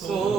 Oh.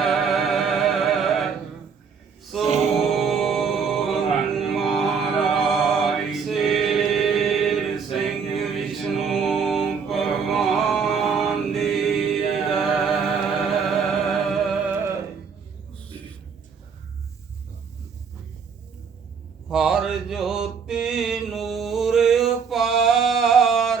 ਜੋਤੀ ਨੂਰ ਅਪਾਰ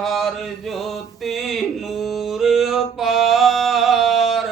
ਹਰ ਜੋਤੀ ਨੂਰ ਅਪਾਰ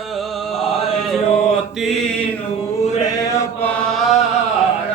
ਜੋਤੀ ਨੂਰ ਅਪਾਰ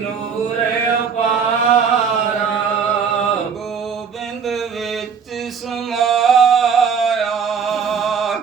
ਨੂਰ ਅਪਾਰ ਗੋਬਿੰਦ ਵਿੱਚ ਸਮਾਇਆ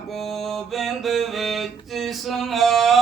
ਗੋਬਿੰਦ ਵਿੱਚ ਸਮਾਇਆ।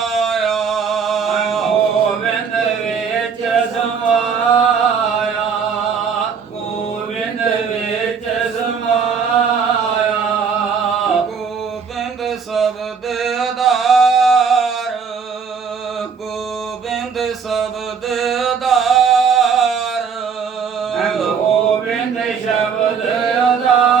Deva Deva Deva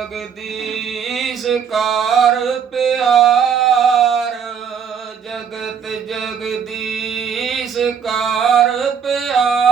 ਜਗਦੀਸ਼ ਕਾਰ ਪਿਆਰ ਜਗਤ ਜਗਦੀਸ਼ ਕਾਰ ਪਿਆਰ।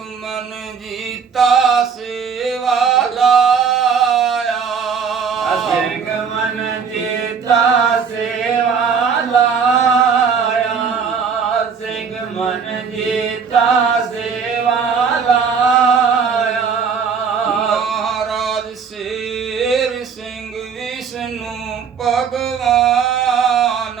ਭਗਵਾਨ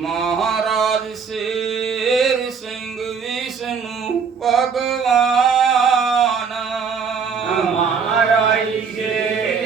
ਮਹਾਰਾਜ ਜੀ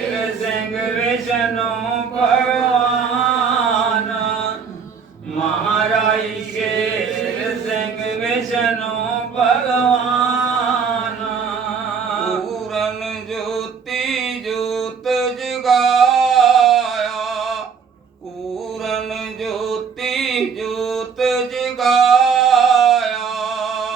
ਸਿੰਘ ਵਿਸ਼ਨੂੰ ਭਗਵਾਨ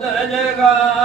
떠내가